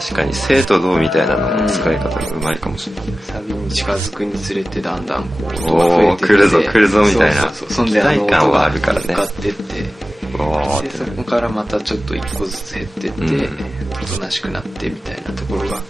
確かに生と動みたいなのの使い方がうまいかもしれない、サビに近づくにつれてだんだんこうおー来るぞ来るぞみたいな。期待感はあるからね。向かってって。でそこからまたちょっと一個ずつ減ってって、うん。おとなしくなってみたいなところが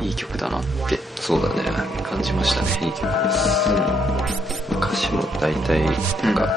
いい曲だなって。そうだね。感じましたね。いい曲です。歌詞も大体なんか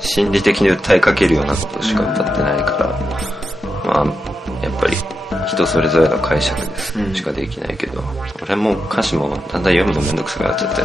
心理的に訴えかけるようなことしか歌ってないから、まあやっぱり人それぞれの解釈です、うん。しかできないけど。俺も歌詞もだんだん読むのめんどくさくなっちゃって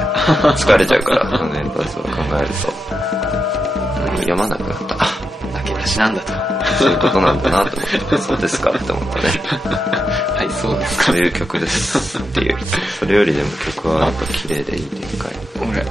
疲れちゃうから年パスを考えると、うん読まなくなった。あだけなしなんだと。はそういうことなんだなと思ってそうですかって思ったね。いそうですか。そういう曲ですっていう。それよりでも曲はやっぱ綺麗でいい展開。俺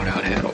俺あれやろ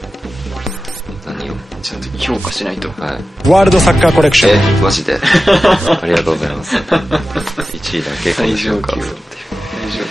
ちゃんと評価しないと。はい。ワールドサッカーコレクション。えマジで。ありがとうございます。1位だけこの評価をするっていう大丈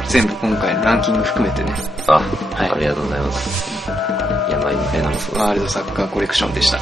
夫全部今回のランキング含めてね。あ、はい。ありがとうございます。いやまあ今変なもそうだワールドサッカーコレクションでした。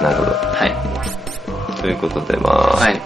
なるほど。はい。ということでまあ、はい。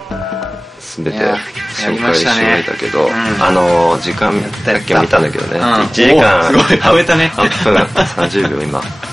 全て紹介しましたね。終えたけど、うん。あの時間さっき見たんだけどね、うん。1時間。おすごい。超えたね。8分30秒今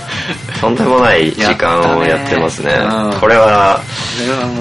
とんでもない時間をやってますね。これは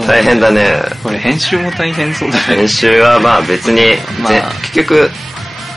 大変だね。これ編集も大変そうだね。編集はまあ別に、まあ。ぜ結局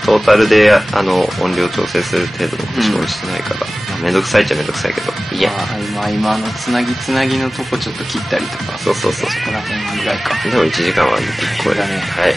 トータルであの音量調整する程度のことしてないから、まあめんどくさいっちゃめんどくさいけど。いや、まあ今今のつなぎつなぎのとこちょっと切ったりとか。そうそうそう。そこら辺ぐらいか。でも1時間は結構だね。はい。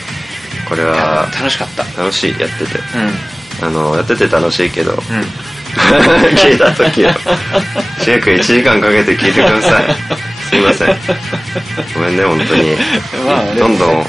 これは楽しかった。楽しい。やってて。うん。あのやってて楽しいけど、うん 聞いた時は シェイク1時間かけて聞いてください。すいません。ごめんね本当に、まあどんどん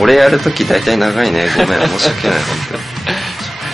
俺やる時大体長いね。ごめん申し訳ない本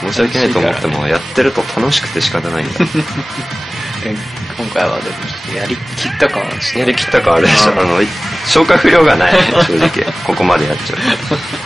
当に。申し訳ないと思ってもやってると楽しくて仕方ないんだ。え今回はでもやりきった感やりきった感あるでしょ。あの消化不良がない。正直。ここまでやっちゃう振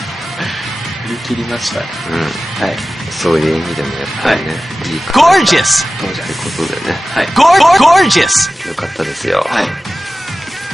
り切りました。ねうん。はい。そういう意味でもやっぱりね、い、いか Gorgeous! ってことでね。はい。Gor- Gorgeous! よかったですよ、はい。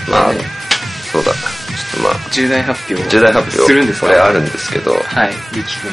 まあはいそうだ。ちょっとまあ重大発表重大発表。するんですか？これあるんですけど。はい。力君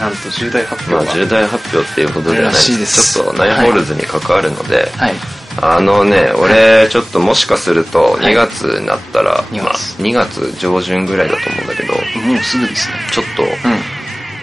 なんと重大発まあ表が重大発表っていうほどではないらしいです。ちょっとナインホールズに関わるので、はいあのね俺ちょっともしかするとはい。2月になったら、2まあ、月2月上旬ぐらいだと思うんだけどもうすぐですね。ちょっとうん。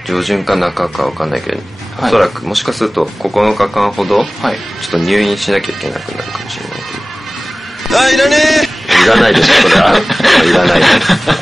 上旬か中かわかんないけど、はい。おそらくもしかすると9日間ほどはい。ちょっと入院しなきゃいけなくなるかもしれない。けどあ、いらねいらないでしょ、それは。いらない。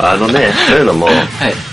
あのね、というのも、はい。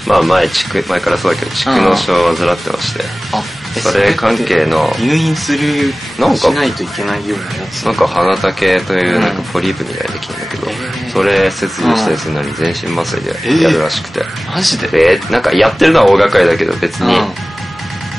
まあ前、蓄前からそうだけど、蓄膿症を患ってまして、あ。えそれ関係の。入院するなんかしないといけないようなやつ。なんか鼻竹といううん。なんかポリープみたいなできるんだけど、それ切除したりするのに全身麻酔でやるらしくて、マジで？でなんかやってるのは大掛かりだけど別に、うん。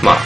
まあ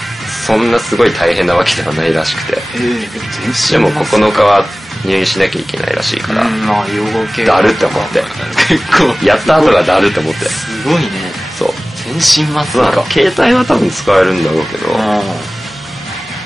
そんなすごい大変なわけではないらしくて。えー、でも全身麻酔。9日は入院しなきゃいけないらしいから、だるって思って。結構。やった後がだるって思って。すごいね。そう全身麻酔か。まあ、携帯は多分使えるんだろうけど、ま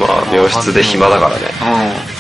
あ、病室で暇だからね。うん。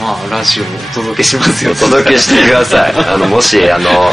まあラジオをお届けしますよ。お届けしてください。あの、もし、あの、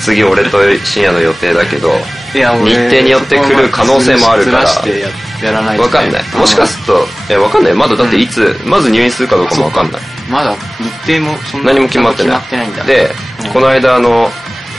次俺と深夜の予定だけど、いや日程によって来る可能性もあるから。ずしてややらないとね。わかんない。もしかすると、え、わかんない。まだだっていつ、まず入院するかどうかもわかんない。うんまだ日程もそんな何も決まってない。で、うん。この間、あの、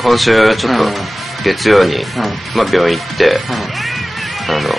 今週ちょっとうん月曜に、うんまあ病院行って、うあの、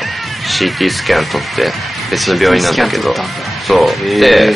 CT スキャン撮って、別の病院なんだけどそう。で、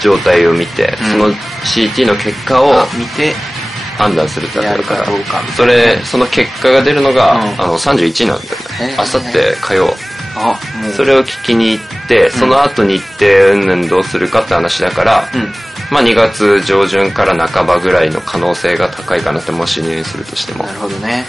状態を見て、うん。その CT の結果を見て判断するってやるからそれ、その結果が出るのが、うん。あの、31なんだよね。あさって火曜。それを聞きに行って、その後日程うんぬんどうするかって話だから、うんまあ2月上旬から半ばぐらいの可能性が高いかなって、もし入院するとしても。なるほどね。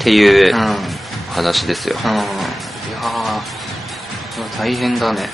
っていううんうん。いや話ですよ。ー大変だね。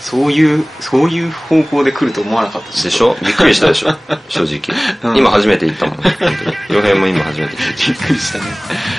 そういうそういう方向で来ると思わなかった。でしょ？びっくりしたでしょ？正直、うん。今初めて行ったもん。本当に。洋平も今初めて聞い びっくりしたね。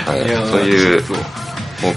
た。はい。いそういう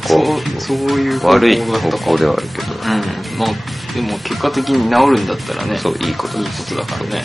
そ向。うそういう方悪い方向ではあるけど、うん。まあでも結果的に治るんだったらね。そう、いいこといい。ことだからね。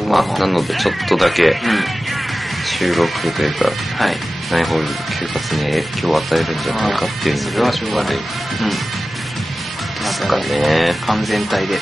う。ん。まあ、なのでちょっとだけうん。収録というか、はい。ナインホール生活に影響を与えるんじゃないかっていうのそれはしょうがない。うん。ですかね。完全体で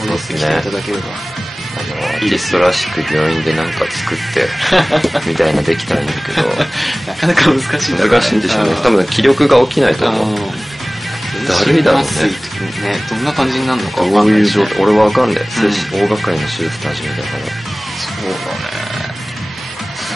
戻ってきていただければあの、アーティストらしく病院でなんか作って、みたいなできたらいいんだけど、なかなか難しいんだね。難しいんでしょうね。多分気力が起きないと思う。だるいだろうね。ね。どんな感じになるのかどわかんないし。ねういう状態俺わかんない。うん。大掛かりの手術って初めてだから、そうだね。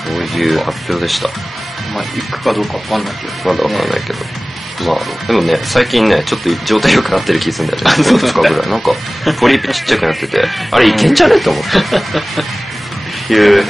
そういう発表でした。まあ行くかどうかわかんないけど。まだわかんないけど。まあ、でもね、最近ね、ちょっと状態良くなってる気するんだよね。そうなんだ。2日ぐらい。なんか、ポリープちっちゃくなってて、あれいけんじゃね？って思って。いう、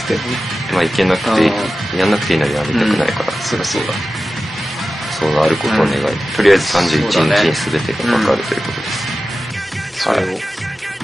まあいけなくてやんなくていいのにやりたくないから、そりゃそうだ。そうなることを願い、とりあえず31そうだね日に全てがかかるということです。それを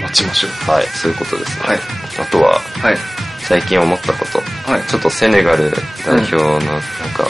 待ちましょう。はい、そういうことですね。はい。あとは、はい。最近思ったこと、はい。ちょっとセネガル代表の、なんか、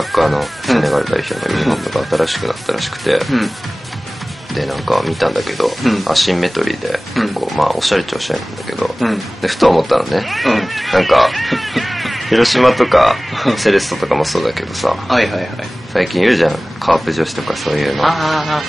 サッカーのセネガル代表のユニフォームが新しくなったらしくて、うん。で、なんか見たんだけど、うん。アシンメトリーで、うん。こう、まあ、おしゃれっちゃおしゃれなんだけど、うん。で、ふと思ったのね、なんか、広島とか、セレッソとかもそうだけどさ、最近言うじゃん、カープ女子とかそういうの。あ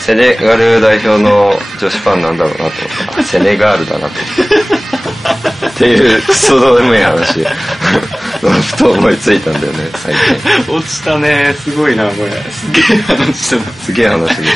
セネガル代表の女子ファンなんだろうなと思って、あセネガールだなと思って。っていう、クソどうでもいい話。ふと思いついたんだよね、最近。あ落ちたねすごいなこれすげえ話だなすげえ話でしょ。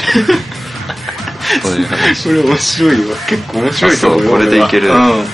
そういう話。これ面白いわ結構面白いと思うこれでいけるうん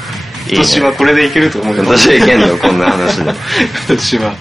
今年はこれでいけると思うよ私はいけんのこんな話で。今年は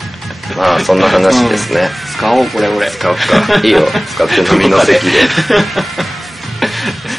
まあ、そんな話ですね。使おうこれ俺使おうか。いいよ、使って飲みの席で。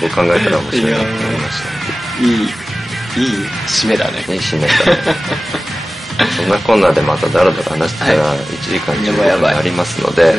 そう考えたら面白いなと思いました。いいいい締めだねいい締めだね。そんなこんなでまただらだら話してたらは1時間15やばいやばい分になりますので、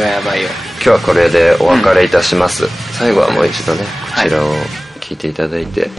今日はこれでお別れいたします。最後はもう一度ね、こちらを聞いていただいて、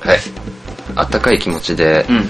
はい。あったかい気持ちで、うん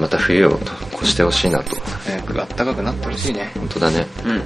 また冬を越してほしいなと。早く暖かくなってほしいね本当だね。うん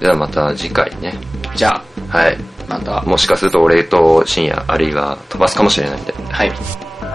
ではまた次回ね。じゃあはい。またもしかすると俺と深夜、アリが飛ばすかもしれないんで。はい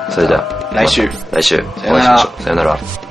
それでは、来週ま来週お会いしましょう。さよなら。